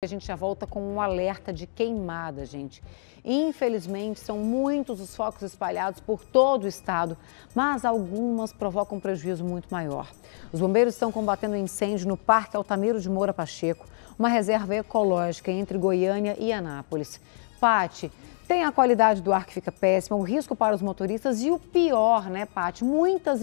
A gente já volta com um alerta de queimada, gente. Infelizmente, são muitos os focos espalhados por todo o estado, mas algumas provocam prejuízo muito maior. Os bombeiros estão combatendo incêndio no Parque Altamiro de Moura Pacheco, uma reserva ecológica entre Goiânia e Anápolis. Pati, tem a qualidade do ar que fica péssima, o risco para os motoristas e o pior, né, Pati? Muitas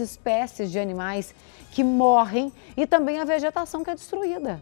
espécies de animais que morrem e também a vegetação que é destruída.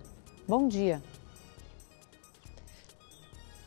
Bom dia.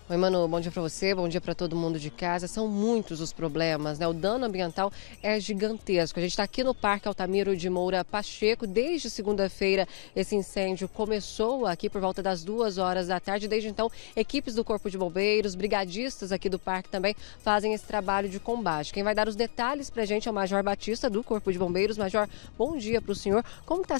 Oi, Manu, bom dia para você, bom dia para todo mundo de casa. São muitos os problemas, né? O dano ambiental é gigantesco. A gente está aqui no Parque Altamiro de Moura Pacheco. Desde segunda-feira, esse incêndio começou aqui por volta das duas horas da tarde. Desde então, equipes do Corpo de Bombeiros, brigadistas aqui do parque também fazem esse trabalho de combate. Quem vai dar os detalhes para a gente é o Major Batista, do Corpo de Bombeiros. Major, bom dia para o senhor. Como está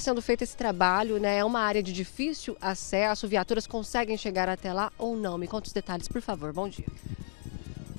sendo feito esse trabalho? Né? É uma área de difícil acesso, viaturas conseguem chegar até lá ou não? Me conta os detalhes por favor. Bom dia.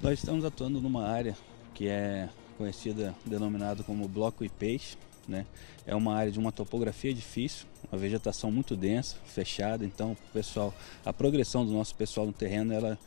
Nós estamos atuando numa área que é conhecida, denominada como Bloco e Peixe. Né? É uma área de uma topografia difícil, uma vegetação muito densa, fechada. Então, pessoal, a progressão do nosso pessoal no terreno ela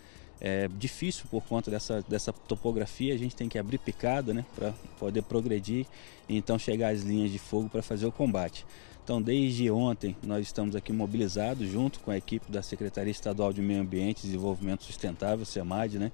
é difícil por conta dessa, dessa topografia. A gente tem que abrir picada né, para poder progredir e então chegar às linhas de fogo para fazer o combate. Então, desde ontem, nós estamos aqui mobilizados, junto com a equipe da Secretaria Estadual de Meio Ambiente e Desenvolvimento Sustentável, SEMAD, né?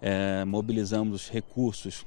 É, mobilizamos recursos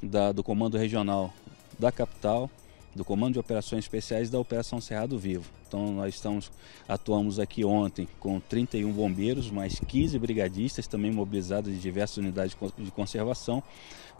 da, do Comando Regional da capital, do Comando de Operações Especiais da Operação Cerrado Vivo. Então nós estamos atuamos aqui ontem com 31 bombeiros, mais 15 brigadistas também mobilizados de diversas unidades de conservação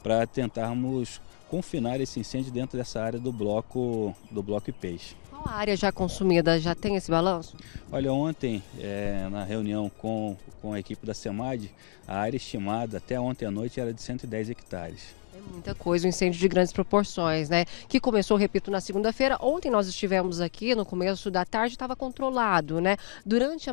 para tentarmos confinar esse incêndio dentro dessa área do bloco do bloco Peixe. Qual a área já consumida já tem esse balanço? Olha, ontem é, na reunião com, com a equipe da SEMAD, a área estimada até ontem à noite era de 110 hectares. É muita coisa, um incêndio de grandes proporções, né? Que começou, repito, na segunda-feira. Ontem nós estivemos aqui, no começo da tarde, estava controlado, né? Durante a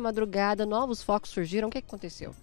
madrugada, novos focos surgiram. O que, que aconteceu?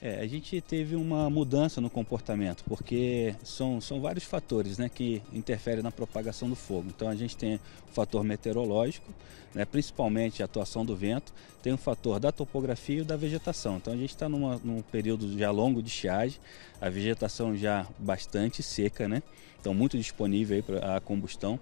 É, a gente teve uma mudança no comportamento, porque são, são vários fatores né, que interferem na propagação do fogo. Então a gente tem o fator meteorológico, né, principalmente a atuação do vento, tem o fator da topografia e da vegetação. Então a gente está num período já longo de estiagem, a vegetação já bastante seca, né? Então muito disponível para a combustão.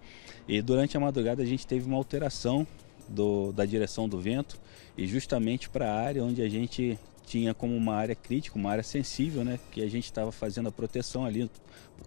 E durante a madrugada a gente teve uma alteração do, da direção do vento e justamente para a área onde a gente tinha como uma área crítica, uma área sensível, né, que a gente estava fazendo a proteção ali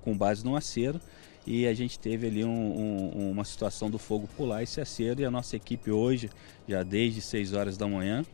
com base no acero. E a gente teve ali um, um, uma situação do fogo pular esse acero. E a nossa equipe hoje, já desde 6 horas da manhã,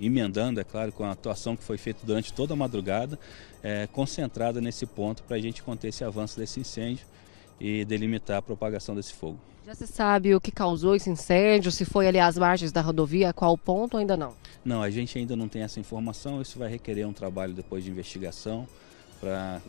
emendando, é claro, com a atuação que foi feita durante toda a madrugada, é, concentrada nesse ponto para a gente conter esse avanço desse incêndio e delimitar a propagação desse fogo. Já se sabe o que causou esse incêndio, se foi ali às margens da rodovia, qual ponto ou ainda não? Não, a gente ainda não tem essa informação, isso vai requerer um trabalho depois de investigação para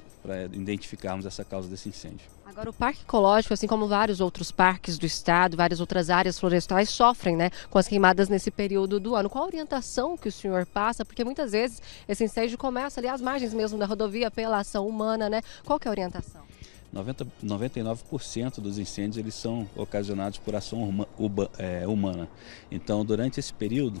identificarmos essa causa desse incêndio. Agora, o Parque Ecológico, assim como vários outros parques do estado, várias outras áreas florestais, sofrem né, com as queimadas nesse período do ano. Qual a orientação que o senhor passa? Porque muitas vezes esse incêndio começa ali às margens mesmo da rodovia pela ação humana, né? Qual que é a orientação? 90, 99% dos incêndios eles são ocasionados por ação uma, uba, é, humana. Então, durante esse período,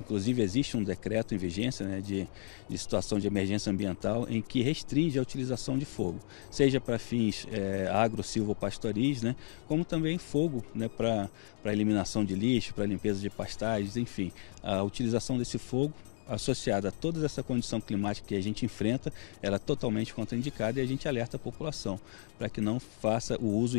inclusive existe um decreto em vigência né, de, de, situação de emergência ambiental em que restringe a utilização de fogo, seja para fins é, agro, silvo pastoris, né, como também fogo né, para eliminação de lixo, para limpeza de pastagens, enfim. A utilização desse fogo associada a toda essa condição climática que a gente enfrenta, ela é totalmente contraindicada e a gente alerta a população para que não faça o uso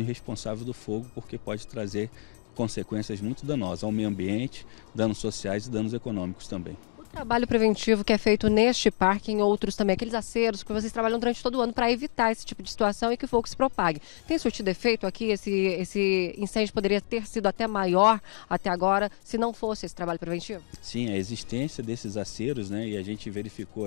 irresponsável do fogo, porque pode trazer consequências muito danosas ao meio ambiente, danos sociais e danos econômicos também trabalho preventivo que é feito neste parque em outros também, aqueles aceros que vocês trabalham durante todo o ano para evitar esse tipo de situação e que o fogo se propague. Tem surtido efeito aqui? Esse, esse incêndio poderia ter sido até maior até agora se não fosse esse trabalho preventivo? Sim, a existência desses aceros, né, e a gente verificou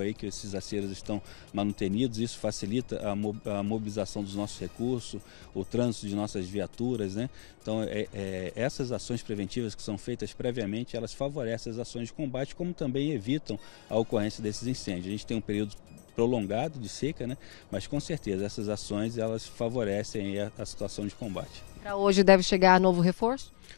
aí que esses aceros estão manutenidos, isso facilita a, mobilização dos nossos recursos, o trânsito de nossas viaturas, né? Então, é, é, essas ações preventivas que são feitas previamente, elas favorecem as ações de combate, como também evitam a ocorrência desses incêndios. A gente tem um período prolongado de seca, né? mas com certeza essas ações elas favorecem a, a situação de combate. Para hoje deve chegar novo reforço?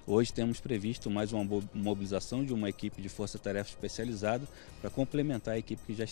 Hoje temos previsto mais uma mobilização de uma equipe de força-tarefa especializada para complementar a equipe que já,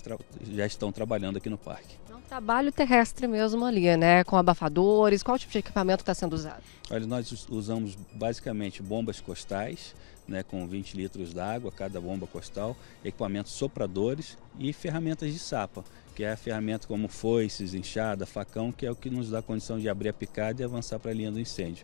já estão trabalhando aqui no parque. É um trabalho terrestre mesmo ali, né? Com abafadores, qual tipo de equipamento está sendo usado? Olha, nós usamos basicamente bombas costais, né, com 20 litros d'água cada bomba costal, equipamentos sopradores e ferramentas de sapa, que é a ferramenta como foices, enxada, facão, que é o que nos dá condição de abrir a picada e avançar para a linha do incêndio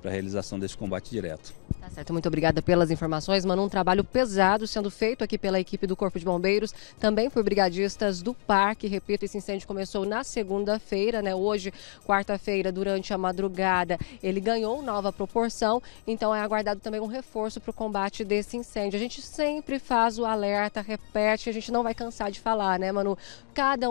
para a realização desse combate direto. Tá certo, muito obrigada pelas informações, mano. Um trabalho pesado sendo feito aqui pela equipe do Corpo de Bombeiros, também por brigadistas do parque. Repito, esse incêndio começou na segunda-feira, né? Hoje, quarta-feira, durante a madrugada, ele ganhou nova proporção, então é aguardado também um reforço para o combate desse incêndio. A gente sempre faz o alerta, repete, a gente não vai cansar de falar, né, Manu? Cada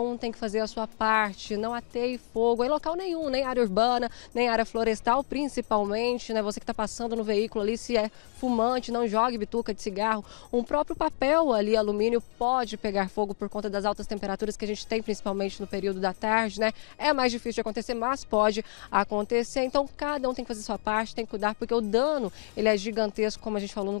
um tem que fazer a sua parte, não ateie fogo em local nenhum, nem área urbana, nem área florestal, principalmente, né? Você que está passando no veículo ali, se é fumante, não jogue bituca de cigarro. Um próprio papel ali, alumínio, pode pegar fogo por conta das altas temperaturas que a gente tem, principalmente no período da tarde, né? É mais difícil de acontecer, mas pode acontecer. Então, cada um tem que fazer sua parte, tem que cuidar, porque o dano, ele é gigantesco, como a gente falou no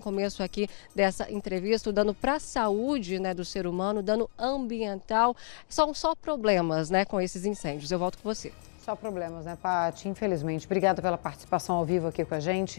começo aqui dessa entrevista, o dano para a saúde, né, do ser humano, o dano ambiental. São só problemas, né, com esses incêndios. Eu volto com você. Só problemas, né, Paty? Infelizmente. Obrigada pela participação ao vivo aqui com a gente.